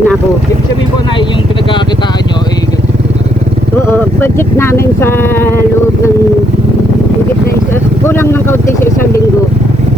na ako. Sabihin po na yung pinagkakakitaan nyo, eh, ganito po talaga. Oo, budget namin sa loob ng higit na isa, kulang ng kaunti sa isang linggo.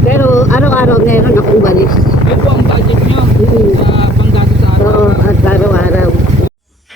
Pero araw-araw meron akong walis. Yun po ang budget nyo Mm. sa panggato sa araw. Oo, at araw-araw.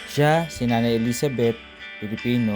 Siya, si Nanay Elizabeth, Pilipino.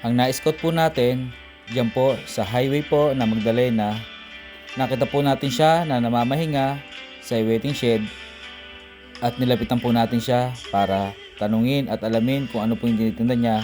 Ang na-scout po natin, diyan po sa highway po na Magdalena. Nakita po natin siya na namamahinga sa waiting shed at nilapitan po natin siya para tanungin at alamin kung ano po yung tinitinda niya.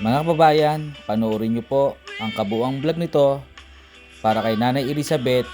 Mga kababayan, panoorin niyo po ang kabuang vlog nito para kay Nanay Elizabeth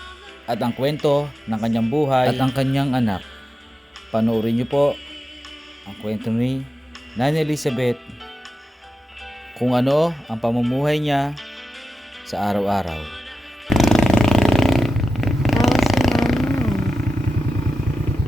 at ang kwento ng kanyang buhay at ang kanyang anak. Panoorin niyo po ang kwento ni Nanay Elizabeth kung ano ang pamumuhay niya sa araw-araw.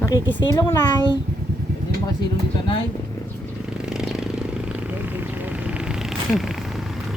Nakikisilong, Nay. Hindi mo makasilong dito, Nay.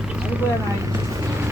ano po yan, Nay?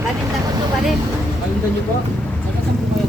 Balinda ko to, balik. Kalindan nyo po? Saka saan po kayo?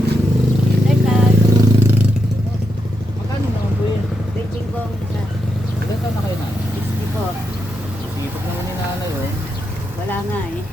Teka, Magkano naman po yun? beijing kong sa Ilan taon na kayo na? 64. Sipag naman ni nanay, oh. Wala nga eh.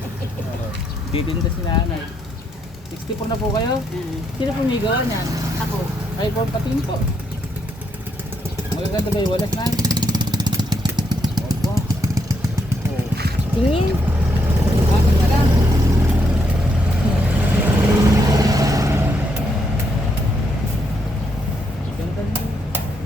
Titinda si nanay. 64 na po kayo? Mm. Sino po may gawa niyan? Ako, Ay, po, patingin po. Magaganda ba yung walas na? Oh. Tingin. Akin na lang. Ganda niyo.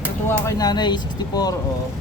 Natuwa kay nanay, 64, oh.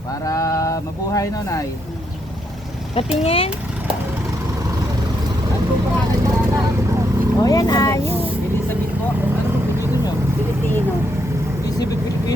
Para mabuhay no, nay. Patingin. Ano po pangalan niya, nanay? O, yan, ayos. Elizabeth po. Ano po pinili niyo? Pilipino.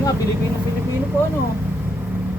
Elizabeth Pilipino, ah, Pilipino, Pilipino po, ano?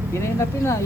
Pinay na Pinay.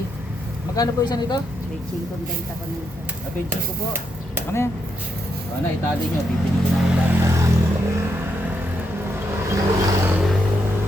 Magkano po isa nito? Beijing kong benta ko nito. Attention ko po. Ano yan? O na, itali nyo. Bibili ko na ulan.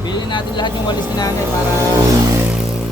Bilhin natin lahat yung walis ni nanay para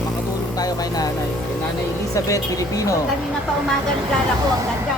makatulong tayo kay nanay. Kay nanay Elizabeth Filipino. Kanina pa umaga naglalako ang ganda.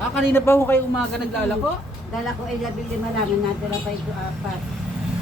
Ah, kanina pa ho kayo umaga naglalako? Dala ko ay labing lima lang, natira pa ito apat.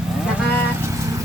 Ah, Saka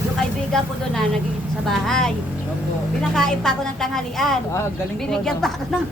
yung kaibigan ko doon na nag sa bahay. opo. Pinakain pa ako ng tanghalian. Ah, galing po. Binigyan no? pa ako ng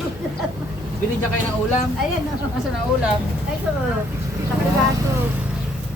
Binigyan kayo ng ulam. Ayan o. Asa na ulam? Ay ito. Sa kalaso.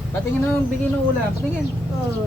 Patingin na bigay ng ulam. Patingin. Oh.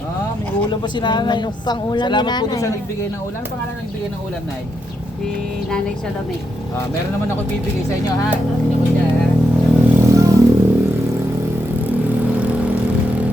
Ah, may ulam pa si May nanay. manok pang ulam ni Salamat po doon sa nanay. nagbigay ng ulam. Ano Pangalan ng nagbigay ng ulam, Nay? Si Nanay Salome. Ah, meron naman ako bibigay sa inyo, ha? Hindi ko niya, ha?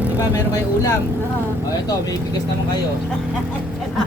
Diba, meron kayo ulam? Oo. Oh, ito, may bigas naman kayo. Ito,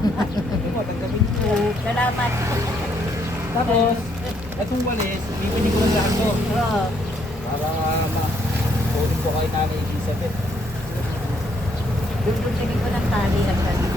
tanggapin. Eh, Salamat. Tapos, itong walis, bibili ko ng lahat to. Oo. Para ma kunin ko kay Nanay Elizabeth. Bibuntingin ko ng tali ang tali.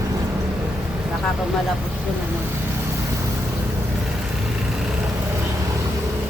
Baka pa malapos yun ano.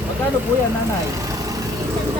Magkano po yan, Nanay? Isang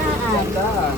daan.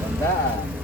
Tandaan.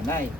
Nanay.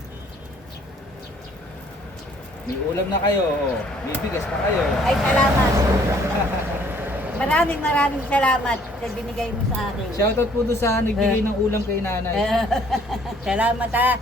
May ulam na kayo. Oh. May bigas na kayo. Ay, salamat. Maraming maraming salamat sa binigay mo sa akin. Shoutout po doon sa nagbigay ng ulam kay nanay. Eh, salamat ha.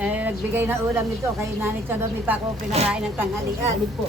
Eh, nagbigay ng ulam nito kay Nanay Salome pa ako pinakain ng tanghalian. Salut po.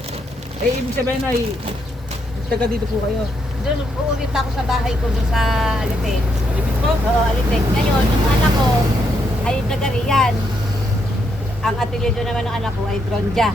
Eh, ibig sabihin ay taga dito po kayo. Doon, uuwi pa ako sa bahay ko doon sa Alipit. Malipit po? Oo, Alipit. Ngayon, yung anak ko ay taga riyan. Ang atelier doon naman ng anak ko ay Bronja.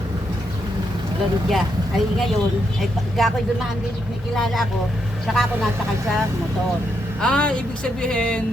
Bronja. Ay ngayon, ay pagka ako doon naandinig, may kilala ako, saka ako nasakay sa motor. Ah, ibig sabihin,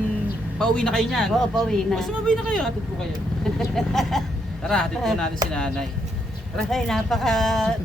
pauwi na kayo niyan. Oo, pauwi na. Mas mabay na kayo, hatid po kayo. Tara, hatid po natin si nanay. Tara. Ay, napaka,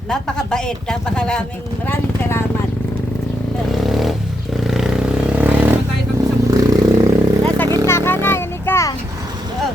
napakabait, napakaraming, maraming salamat. Kaya naman tayo tapos sa mundo. Nasa gitna ka na, yan ka. Oo,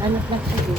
ano na sige.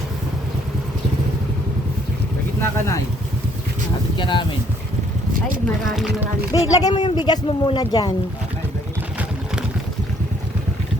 Sa gitna ka, Nay. Hatid ka namin. Ay, maraming maraming Big, lagay mo yung bigas mo muna dyan. Ah, Nay, lagay mo na.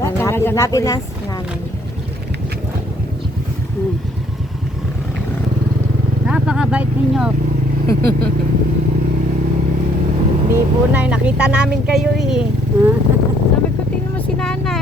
Hanapin natin nas namin. Hmm. Napakabait ninyo. Hindi po, Nay. Nakita namin kayo eh. Ah, Sabi ko, tingnan mo si nanay.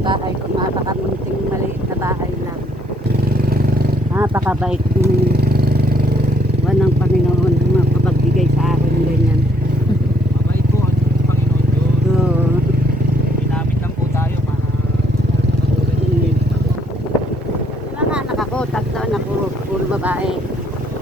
Bahay ko, napakamunting maliit na bahay lang. Napakabait ng walang Panginoon ang makapagbigay sa akin ng ganyan. Mabait po ang Panginoon Diyos. So, Ginamit lang po tayo para yung ganyan ako. yung mga anak ako, puro babae.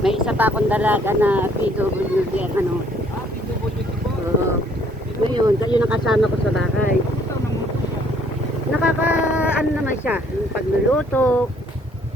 May isa pa akong dalaga na PWD ano. Ah, Bojo po. So, ngayon, kayo nakasama ko sa bahay. Nakaka, ano naman siya, yung pagluluto.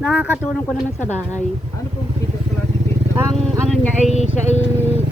Nakakatulong ko naman sa bahay. Ano pong Tito klaseng Tito? Ang ano niya ay siya ay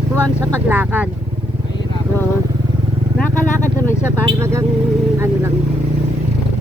tuwan sa paglakad. Na. So, nakakalakad naman siya para bagang ano lang.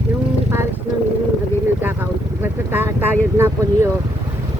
Yung pares ng sabi nagkakaunto. Basta ta- tayo na polio.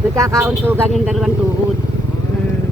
Nagkakauntugan yung dalawang tuhod. Mm.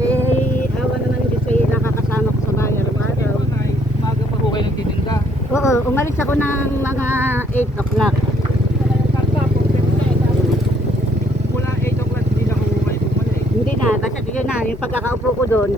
Eh, awa naman din sa'yo nakakasama ko sa bahay araw-araw. Ito, Nay, umaga pa po kayo nagtitinda. Oo, umalis ako ng mga 8 o'clock. Mula 8 o'clock, hindi na ako bumalik. Hindi na, basta yun na, yung pagkakaupo ko doon,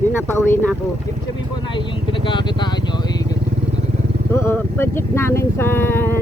yun na pauwi na ako. Ibig sabihin po na yung pinagkakakitaan nyo, eh, ganito po talaga. Oo, budget namin sa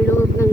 loob ng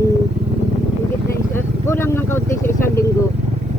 kulang ng kaunti sa isang linggo.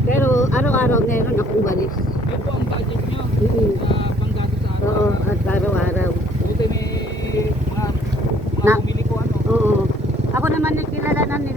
Pero araw-araw meron akong walis. Yun po ang budget nyo. Mm. Uh, panggato sa araw. Oo, at araw-araw. Buti may mga, mga Na- bumili po ano. Oo. Ako naman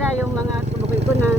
nila yung mga tumukoy ko na.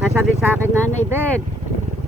Nasabi sa akin, Nanay Bed,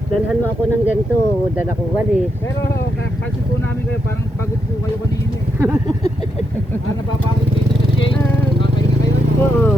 dalhan mo ako ng ganito, dala ko walis. Pero kasi po namin kayo, parang pagod po kayo kanina eh. ah, napapagod dito sa shade. Ah. Kakahinga kayo. No? Oo.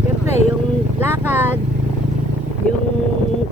Siyempre, yung lakad, yung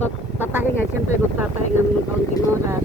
pa- papahinga, siyempre magpapahinga ng kaunting oras.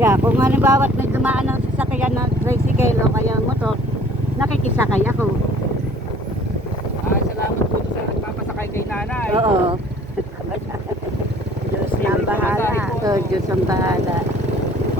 Kaya kung halimbawa may dumaan ng sasakyan na tricycle o kaya motor, nakikisakay ako. Salamat po sa nagpapasakay kay nanay. Oo. Diyos ang bahala. Oo, Diyos ang bahala.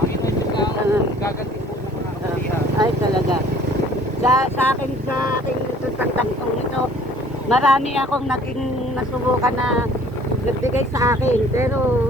Panginoon Diyos na ang gaganti po ng mga kapulihan. Ay, talaga. Sa, sa akin, sa aking tutang-tangtong ito, marami akong naging nasubukan na nagbigay sa akin. Pero,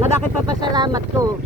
malaki pa pasalamat ko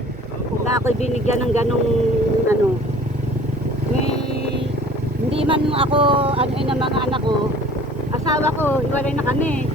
na ako'y binigyan ng ganong, ano, may, hindi man ako, ano yun ng mga anak ko, asawa ko, hiwalay na kami.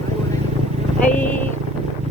Ay,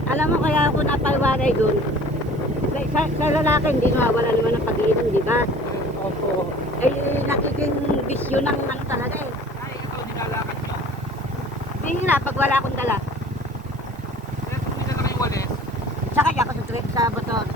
alam mo kaya ako napalwaray doon. Sa, sa, sa lalaki, hindi nawawala naman ng pag-iinom, di ba? Opo. ay nagiging bisyo ng ano talaga eh. Ay, ito, nilalakad nyo. Bihira pag wala akong dala. Kaya kung hindi na kayo walis, Sakay ako sa trip sa motor.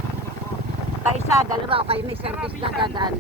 Kaisa, dalawa o kayo may service na dadaan.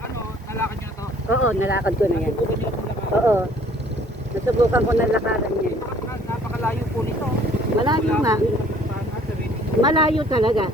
ano, nalakad nyo na to. Oo, nalakad ko na yan. Na. Oo. Nasubukan ko na lakaran. Napaka- Napakalayo po nito. Malayo nga. Malayo talaga.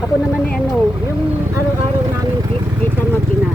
Ako naman eh ano, yung araw-araw namin ki- kita mag-ina.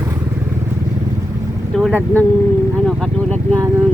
Tulad ng ano, katulad nga ng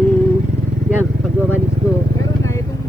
yan, pagwawalis ko. Pero na, itong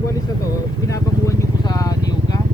walis na to, pinapakuha nyo po sa Niyugan.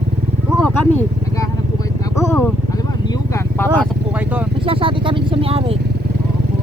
Oo, kami. Naghahanap po kayo. Na, Oo. alam mo, Niyugan, papasok po kayo doon. Nagsasabi kami sa may-ari. Oo po.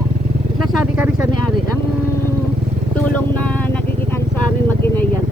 Nagsasabi kami sa may-ari. Ang tulong na nagiging ano sa amin mag-inayan.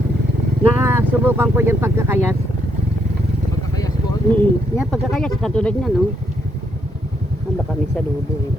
Na subukan ko yung pagkakayas. Pagkakayas po. ano? Mm Yan, pagkakayas, katulad niya, no? Ano kami sa lubo eh.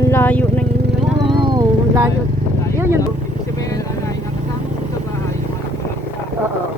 Ang layo ng inyo na. Oo, ang layo. Yun yun. Kasi may nanay, nakasama ko sa bahay, yung anak ko lang isa. Oo.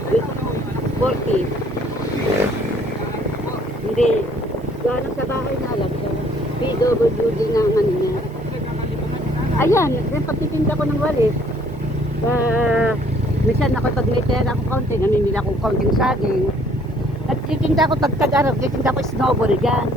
Ano, yung anak 40. Hindi. Gano'n sa bahay na lang. PWD na ang ano niya. ko, nakalimutan ni nanay. Ayan, yung pagtitinda ko ng walis. Uh, minsan ako pag may pera akong kaunti, namimili akong kaunting saging. At titinda ko pag tag-araw, titinda ko snowball dyan.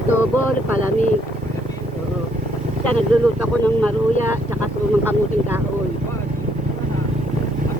Snowball, palamig. Oo. Kaya nagluluto ako ng maruya, tsaka sumang kamuting kahoy.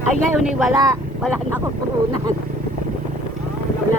Ay ngayon ay wala. Wala na akong puhunan. Wala.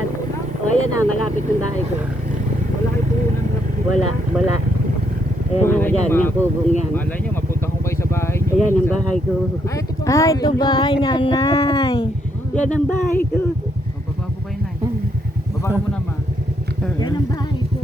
O ayan na, malapit ng bahay ko. Wala kayo puhunan na. Wala, wala. Ayan Wala na, niyo, yan, ma'am. yung kubong yan. Malay nyo, mapunta ko kayo sa bahay nyo. Ayan ang bahay ko. Ay, ito po. Ay, ito bahay, nanay. Yan ang bahay ko. Baba po kayo, Nay. Baba mo naman. Yan ang bahay ko.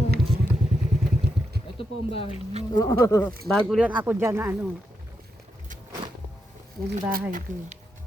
Ito po ang bahay nyo. Oo, bago lang ako dyan na ano. Yan ang bahay ko.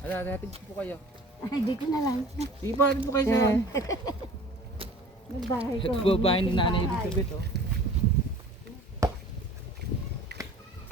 Ala, natin po kayo. Ay, dito na lang. Sige po, natin po kayo sa... Yung bahay ko. Ito po bahay ni Nanay. Elizabeth oh.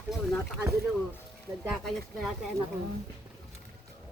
Oo, napakadulo. Nagkakayas na natin anak ko.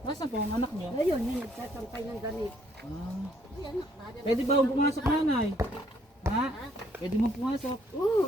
Nasaan po ang anak niyo? Ngayon, yung nagsasampay ng damit. Ah. Ay, anak, bada- Pwede ba akong pumasok nanay? Ha? Ha? Pwede mo pumasok? Oo.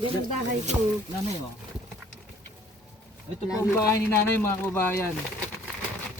Yan ang bahay ko. Nanay oh. Ito po ang bahay ni nanay mga kababayan.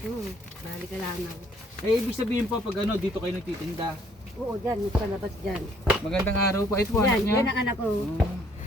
Oo, balik ka lang. Eh, ibig sabihin po pag ano, dito kayo nagtitinda. Oo, dyan, sa labas dyan. Magandang araw po. Ito po anak Yan, niya. yan ang anak ko.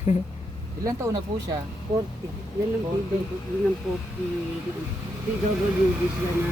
Ah. Ilan taon na po siya? 40. Yan ang 40. PW, yun ang 40. PWD siya na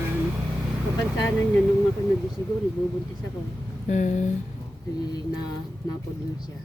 kapansanan niya nung ako nagsiguro, bubuntis ako. Mm. Eh, na napo din siya.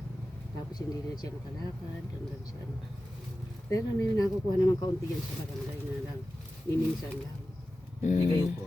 Tapos hindi na siya makalakad hanggang sa ano. Pero may nakukuha naman kaunti yan sa barangay na lang. Iminsan lang. Hindi kayo Mm. po.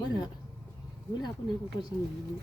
Wala. Wala ako nakukuha sa mga.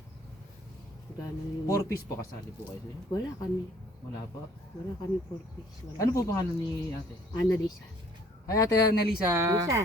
Gano'n yung... Four piece po kasali po kayo. Wala kami. Wala po. Wala kami four piece. Wala. Ano po pangalan ni ate? Annalisa. Ay ate Annalisa. Lisa.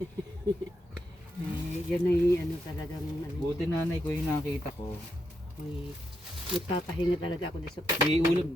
eh, yun ay ano talagang ano, Buti nanay ko yung nakita ko. may nagpapahinga talaga ako doon sa May ulam.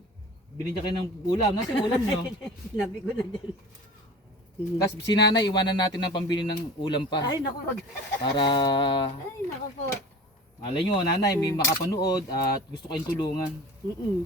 Binigyan kayo ng ulam. Nasa ulam nyo? Sinabi ko na dyan. Hmm. Tapos si nanay, iwanan natin ng pambili ng ulam pa. Ay, naku, wag. Para, Ay, naku po. alay nyo, nanay, may makapanood at gusto kayong tulungan. Mm-mm.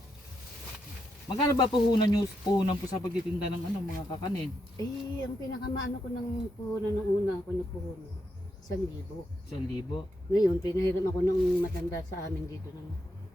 Magkano ba puhunan nyo, puhunan po sa pagtitinda ng ano, mga kakanin? Eh, ang pinakamaano ko ng puhunan nung una ako nagpuhunan, isang libo. Isang libo. Ngayon, pinahiram ako ng matanda sa amin dito. Ng,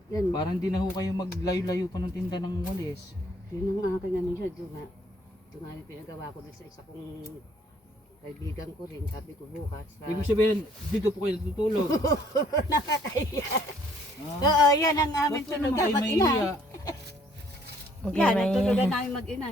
yan, Parang hindi na ho kayo maglayo-layo pa ng tinda ng walis. yun ang aking ano siya, doon nga. Ito nga yung pinagawa ko na sa isa kong kaibigan ko rin. Sabi ko bukas. Sa... Ibig sabihin, dito po kayo natutulog. Nakakahiya. ah, Oo, yan ang tulogan kayo mag-ina. mahihiya? Okay, Yan, na ang yan. namin mag-ina.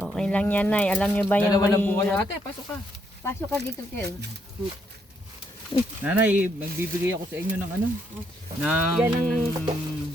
Okay lang yan, Nay. Alam niyo ba yung Dalawa lang po kayo. mahirap? Ate, pasok ka. Pasok ka dito, Teo. Nanay, magbibigay ako sa inyo ng ano? Ng Yan ang-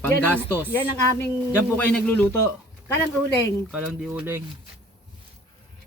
panggastos. Yan ang, yan ang aming... Diyan po kayo nagluluto. Kalang uling. Kalang di uling.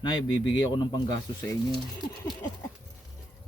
Nay, bibigay ako ng panggastos sa inyo.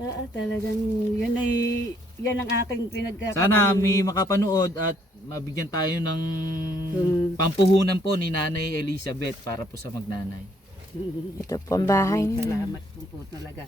Oo, talagang yan ay... Yan ang aking pinagkakaroon. Sana may makapanood at mabigyan tayo ng Hmm. pampuhunan po ni Nanay Elizabeth para po sa magnanay. Ito po ang bahay niya. Salamat po po talaga.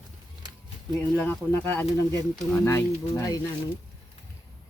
Ngayon lang ako nakaano ng ganitong Ah, nay, buhay na ano.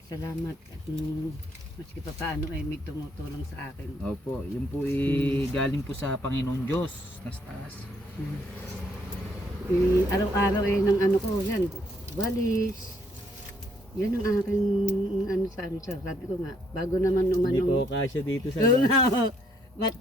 Salamat. At um, maski pa paano ay may tumutulong sa akin. Opo, yun po eh, galing po sa Panginoon Diyos. Nas taas. Hmm. Eh, araw-araw eh ng ano ko, yan, walis. Yan ang aking ano sa ano siya. Sabi ko nga, bago naman umanong... kasya dito Oo nga, oh. Mat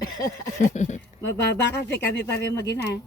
mababa kasi kami pa rin magina. Ah.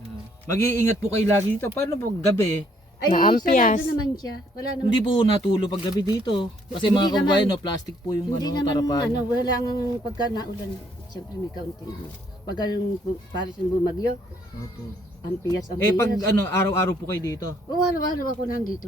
Mag-iingat po kayo lagi dito. Paano po gabi? Ay, Naampias. sarado naman siya. Wala naman. Hindi po natulo pag gabi dito. Kasi Hindi mga kabayan, naman. no, plastic po yung Hindi ano, naman, tarapan. ano, wala nga pagka naulan. Siyempre may kaunting ano. Pagka yung bu- paris yung bumagyo, Opo. ampias, ampias. Eh pag ano, araw-araw po kayo dito. Oo, araw-araw ako nandito.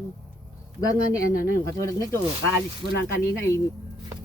Ba nga ni ano, ano, katulad nito, oh, kaalis ko lang kanina, eh,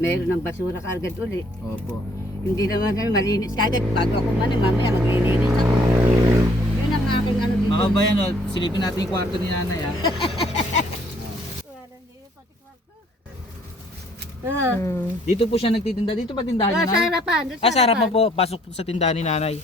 meron ng basura kaagad uli. Opo. Hindi naman kami malinis kagad. Bago ako man, eh, mamaya maglilinis ako. Yun ang aking ano dito. Mga kabayan, no, silipin natin yung kwarto ni nanay ah. Ah. Dito po siya nagtitinda. Dito pa tindahan ah, niya sa nanay? harapan. doon Ah, sa harapan po. Pasok po sa tindahan ni nanay.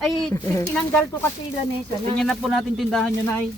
Ay, tinanggal ko kasi yung lamesa na. Tingnan na po natin tindahan niya nay.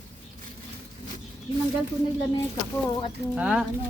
Tinanggal ko na yung lamesa ko at yung Ha? ano,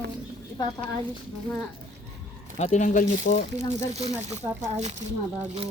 ipapaayos ko nga. Ah, tinanggal niyo po. Tinanggal ko na at ipapaayos ko nga bago.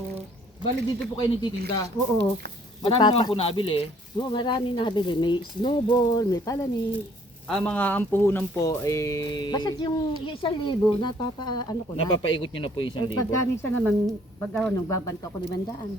Bali dito po kayo nagtitinda. Oo. Marami Ipapa- naman po nabili. Oo, marami nabili. May snowball, may palamig. Ah, mga ampuhunan po eh Basta yung isang libo, napapa, ano ko na. napapaikot niyo na po yung isang Eh, libo. pagka minsan naman, pag ako nagbabanta ko limandaan.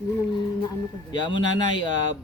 Yun ang naano ko dyan. Kaya mo nanay, ah,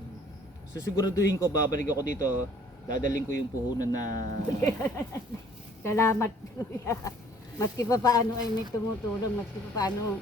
susiguraduhin ko babalik ako dito. Dadaling ko yung puhunan na Salamat. kuya. maski pa paano ay may tumutulong, maski pa paano.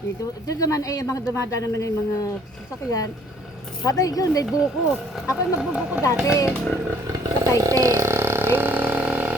Ito, ito naman ay mga dumadaan naman yung mga sasakyan. Sabi yun, may buko. Ako nagbubuko dati sa Taite. Eh,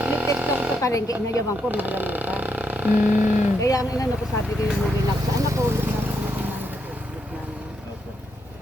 may test ako sa palengke, inayaman ko, mahalang lupa. Mm. Kaya ang inano ko sabi ko yung sa anak ko,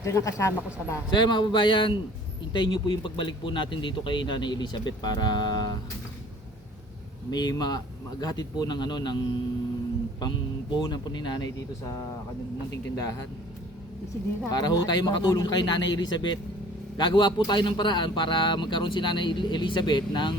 doon ang kasama ko sa bahay. So yun, mga kababayan, hintayin niyo po yung pagbalik po natin dito kay Nanay Elizabeth para may ma maghatid po ng ano ng pampuhunan po ni nanay dito sa kanyang munting tindahan. Sinira Para ho tayo at makatulong kay Nanay Elizabeth. Gagawa po tayo ng paraan para magkaroon si Nanay El- Elizabeth ng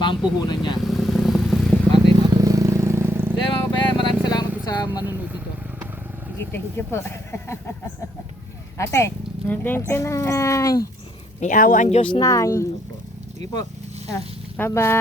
pampuhunan niya. Para tayo makatulong. Kaya mga kabayan, maraming salamat po sa manunod dito. Sige, thank you po. Ate. Thank you, Nay. May awa ang Diyos, Nay. Sige po. Bye-bye.